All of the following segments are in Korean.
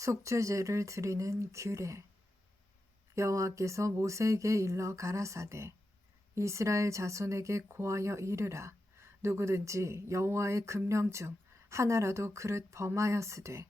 속죄제를 드리는 규례. 여호와께서 모세에게 일러 가라사대 이스라엘 자손에게 고하여 이르라. 누구든지 여호와의 금령 중 하나라도 그릇 범하였으되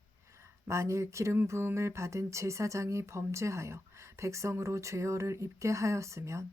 만일 기름 부음을 받은 제사장이 범죄하여 백성으로 죄어를 입게 하였으면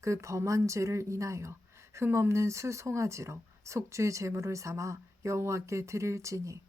그 범한 죄를 인하여 흠없는 수송아지로 속죄 제물을 삼아 여호와께 드릴지니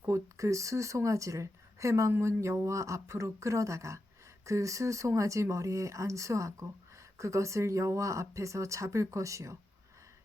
곧 그 수송아지를 회막문 여호와 앞으로 끌어다가 그 수송아지 머리에 안수하고 그것을 여호와 앞에서 잡을 것이요.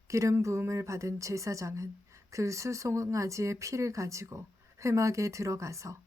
기름 부음을 받은 제사장은 그 수송아지의 피를 가지고 회막에 들어가서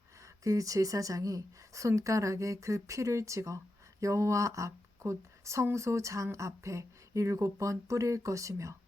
그 제사장이 손가락에 그 피를 찍어 여호와 앞 곧 성소 장 앞에 일곱 번 뿌릴 것이며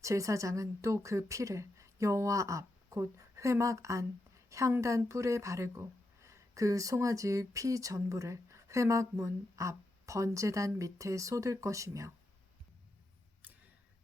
제사장은 또 그 피를 여호와 앞 곧 회막 안 향단 뿔에 바르고 그 송아지의 피 전부를 회막 문 앞 번제단 밑에 쏟을 것이며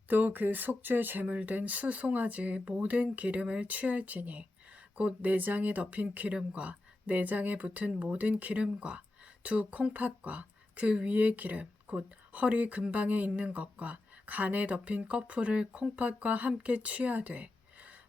또 그 속죄 제물된 수송아지의 모든 기름을 취할지니 곧 내장에 덮인 기름과 내장에 붙은 모든 기름과 두 콩팥과 그 위의 기름 곧 허리 근방에 있는 것과 간에 덮인 꺼풀을 콩팥과 함께 취하되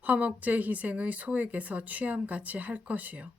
화목제 희생의 소에게서 취함같이 할 것이요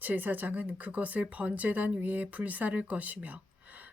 제사장은 그것을 번제단 위에 불사를 것이며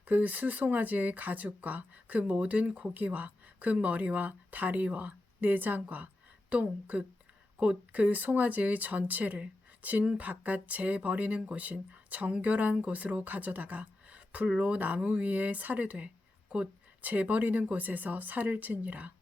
그 수송아지의 가죽과 그 모든 고기와 그 머리와 다리와 내장과 똥, 그, 곧 그 송아지의 전체를 진 바깥 재 버리는 곳인 정결한 곳으로 가져다가 불로 나무 위에 사르되 곧 재버리는 곳에서 살을 찌니라.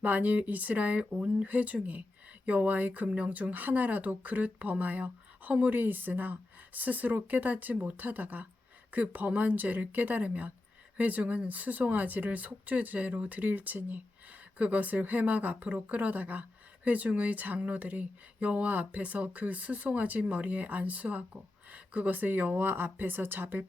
만일 이스라엘 온 회중이 여호와의 금령 중 하나라도 그릇 범하여 허물이 있으나 스스로 깨닫지 못하다가 그 범한 죄를 깨달으면 회중은 수송아지를 속죄죄로 드릴지니 그것을 회막 앞으로 끌어다가 회중의 장로들이 여호와 앞에서 그 수송아지 머리에 안수하고 그것을 여호와 앞에서 잡을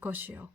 것이요.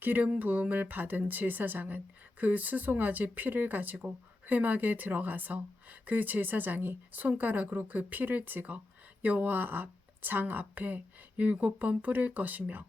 기름 부음을 받은 제사장은 그 수송아지 피를 가지고 회막에 들어가서 그 제사장이 손가락으로 그 피를 찍어 여호와 앞 장 앞에 일곱 번 뿌릴 것이며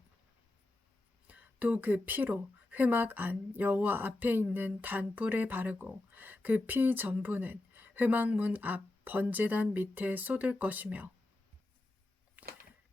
또 그 피로 회막 안 여호와 앞에 있는 단불에 바르고 그 피 전부는 회막문 앞 번제단 밑에 쏟을 것이며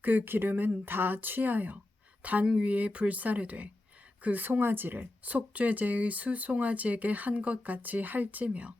그 기름은 다 취하여 단 위에 불사르 돼그 송아지를 속죄제의 수송아지에게 한 것 같이 할지며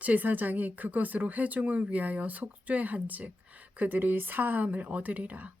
제사장이 그것으로 회중을 위하여 속죄한즉 그들이 사함을 얻으리라.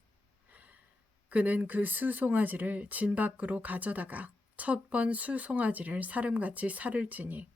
그는 그 수송아지를 진 밖으로 가져다가 첫 번 수송아지를 사름같이 살을지니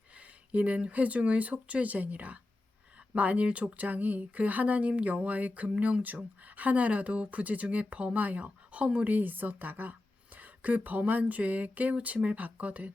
이는 회중의 속죄제니라. 만일 족장이 그 하나님 여호와의 금령 중 하나라도 부지 중에 범하여 허물이 있었다가 그 범한 죄에 깨우침을 받거든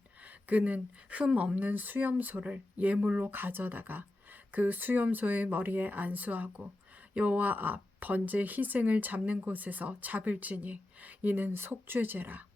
그는 흠 없는 수염소를 예물로 가져다가 그 수염소의 머리에 안수하고 여호와 앞 번제 희생을 잡는 곳에서 잡을지니 이는 속죄제라.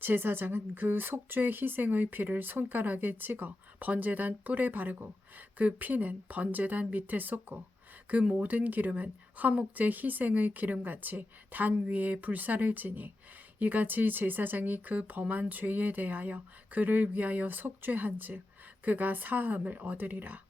제사장은 그 속죄 희생의 피를 손가락에 찍어 번제단 뿔에 바르고 그 피는 번제단 밑에 쏟고 그 모든 기름은 화목제 희생의 기름같이 단 위에 불사를 지니 이같이 제사장이 그 범한 죄에 대하여 그를 위하여 속죄한즉 그가 사함을 얻으리라.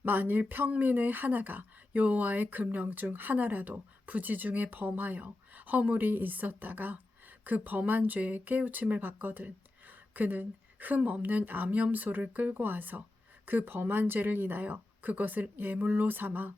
만일 평민의 하나가 여호와의 금령 중 하나라도 부지 중에 범하여 허물이 있었다가 그 범한 죄에 깨우침을 받거든 그는 흠 없는 암염소를 끌고 와서 그 범한 죄를 인하여 그것을 예물로 삼아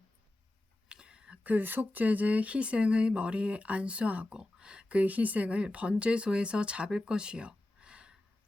그 속죄제 희생의 머리에 안수하고 그 희생을 번제소에서 잡을 것이요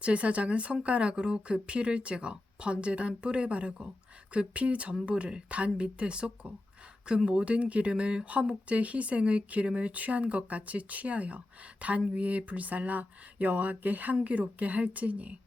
제사장은 손가락으로 그 피를 찍어 번제단 뿔에 바르고 그 피 전부를 단 밑에 쏟고 그 모든 기름을 화목제 희생의 기름을 취한 것 같이 취하여 단 위에 불살라 여호와께 향기롭게 할지니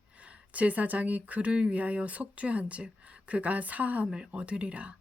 제사장이 그를 위하여 속죄한즉 그가 사함을 얻으리라.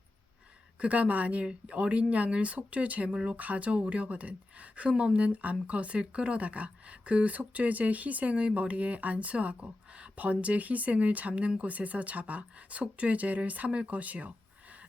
그가 만일 어린 양을 속죄 제물로 가져오려거든 흠없는 암컷을 끌어다가 그 속죄제 희생의 머리에 안수하고 번제 희생을 잡는 곳에서 잡아 속죄제를 삼을 것이요.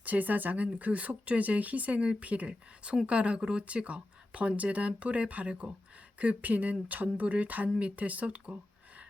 제사장은 그 속죄제 희생의 피를 손가락으로 찍어 번제단 뿔에 바르고 그 피는 전부를 단 밑에 쏟고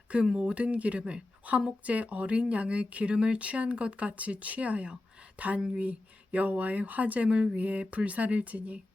그 모든 기름을 화목제 어린 양의 기름을 취한 것 같이 취하여 단위 여호와의 화제물 위에 불사를 지니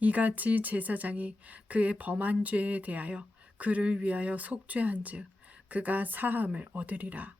이같이 제사장이 그의 범한 죄에 대하여 그를 위하여 속죄한즉 그가 사함을 얻으리라.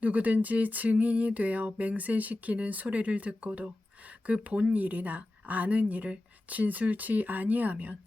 누구든지 증인이 되어 맹세시키는 소리를 듣고도 그 본 일이나 아는 일을 진술치 아니하면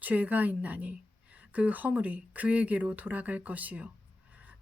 죄가 있나니 그 허물이 그에게로 돌아갈 것이요.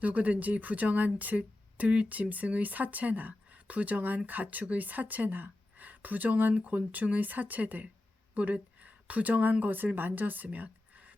누구든지 부정한 즉 들짐승의 사체나 부정한 가축의 사체나 부정한 곤충의 사체들 무릇 부정한 것을 만졌으면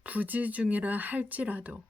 부지중이라 할지라도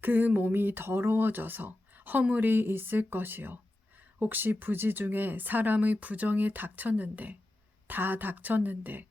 그 몸이 더러워져서 허물이 있을 것이요. 혹시 부지 중에 사람의 부정이 닥쳤는데 다 닥쳤는데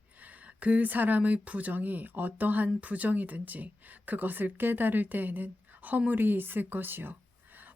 그 사람의 부정이 어떠한 부정이든지 그것을 깨달을 때에는 허물이 있을 것이요.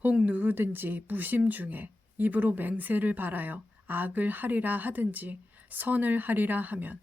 혹 누구든지 무심 중에 입으로 맹세를 바라여 악을 하리라 하든지 선을 하리라 하면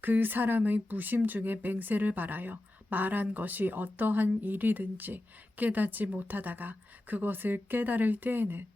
그 사람의 무심 중에 맹세를 바라여 말한 것이 어떠한 일이든지 깨닫지 못하다가 그것을 깨달을 때에는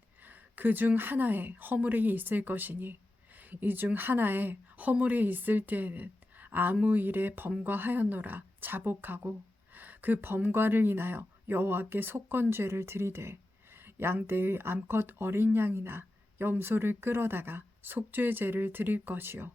그 중 하나에 허물이 있을 것이니 이 중 하나에 허물이 있을 때에는 아무 일에 범과하였노라. 자복하고 그 범과를 인하여 여호와께 속건죄를 드리되 양떼의 암컷 어린 양이나 염소를 끌어다가 속죄제를 드릴 것이요.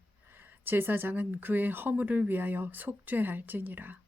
제사장은 그의 허물을 위하여 속죄할지니라.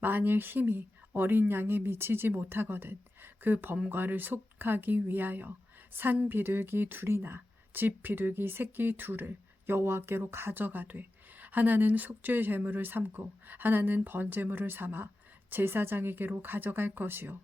만일 힘이 어린 양에 미치지 못하거든 그 범과를 속하기 위하여 산 비둘기 둘이나 집 비둘기 새끼 둘을 여호와께로 가져가되 하나는 속죄 제물을 삼고 하나는 번제물을 삼아 제사장에게로 가져갈 것이요.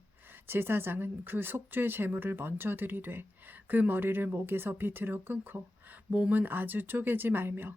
제사장은 그 속죄 제물을 먼저 드리되 그 머리를 목에서 비틀어 끊고 몸은 아주 쪼개지 말며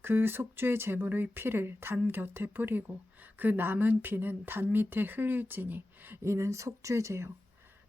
그 속죄 제물의 피를 단 곁에 뿌리고 그 남은 피는 단 밑에 흘릴지니 이는 속죄제요.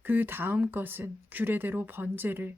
그 다음 것은 규례대로 번제를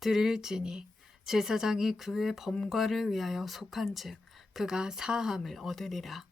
드릴지니 제사장이 그의 범과를 위하여 속한즉 그가 사함을 얻으리라.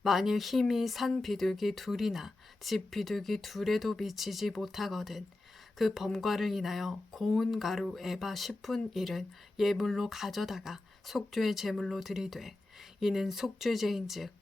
만일 힘이 산 비둘기 둘이나 집 비둘기 둘에도 미치지 못하거든 그 범과를 인하여 고운 가루 에바 10분 1은 예물로 가져다가 속죄 제물로 드리되 이는 속죄제인즉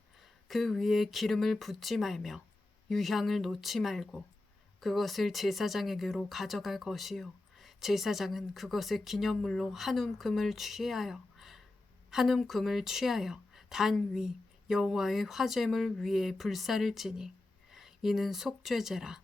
그 위에 기름을 붓지 말며 유향을 놓지 말고 그것을 제사장에게로 가져갈 것이요 제사장은 그것을 기념물로 한 움큼을 취하여 한 움큼을 취하여 단 위 여호와의 화제물 위에 불사를 지니 이는 속죄제라.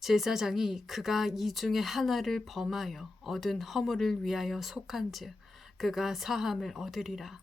제사장이 그가 이 중에 하나를 범하여 얻은 허물을 위하여 속한즉 그가 사함을 얻으리라.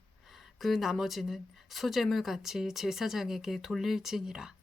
그 나머지는 소재물 같이 제사장에게 돌릴지니라